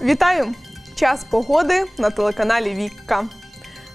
Вітаю! Час погоди на телеканалі Вікка.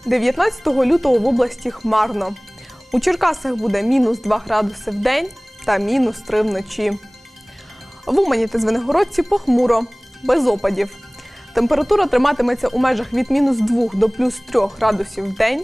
19 лютого в області хмарно. У Черкасах буде мінус 2 градуси в день та мінус 3 вночі. В Умані та Звенигородці похмуро, без опадів. Температура триматиметься у межах від мінус 2 до плюс 3 градусів в день,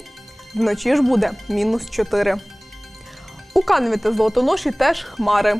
вночі ж буде мінус 4. У Каневі та Золотоноші теж хмари.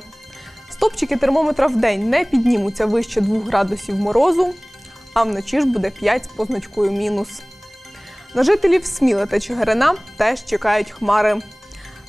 Стопчики термометра в день не піднімуться вище 2 градусів морозу, а вночі ж буде 5 з позначкою мінус. На жителів Сміли та Чигирина теж чекають хмари.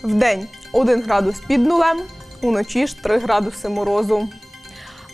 Вдень 1 градус під нулем, уночі ж 3 градуси морозу.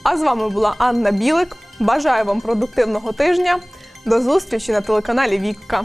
А з вами була Анна Білик. Бажаю вам продуктивного тижня. До зустрічі на телеканалі Вікка.